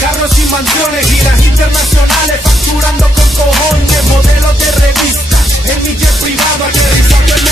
Carros y mansiones, giras internacionales, facturando con cojones, modelos de revista. En mi jet privado aterrizado en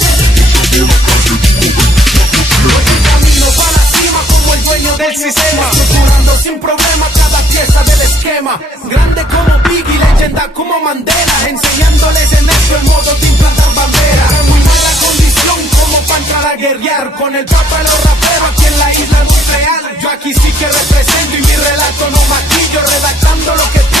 sistema. Estructurando sin problema cada pieza del esquema. Grande como Biggie, leyenda como Mandela. Enseñándoles en esto el modo de implantar bandera. Muy mala condición como para guerrear. Con el papel o rapero aquí en la isla no es real. Yo aquí sí que represento y mi relato no maquillo. Redactando lo que tengo.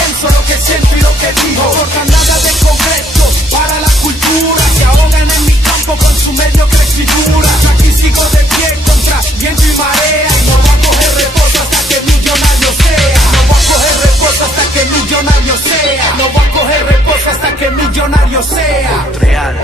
millonario sea. Real.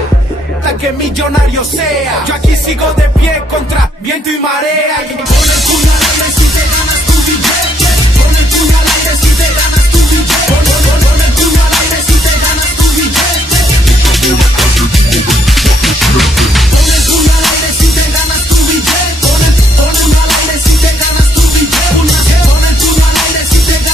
Hasta que millonario sea. Yo aquí sigo de pie contra viento y marea.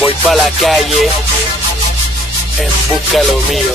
Voy pa' la calle en busca de lo mío.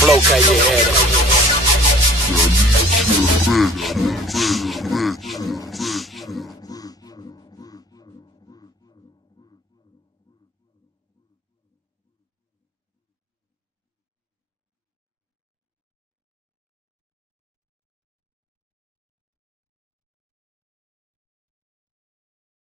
Flow callejero.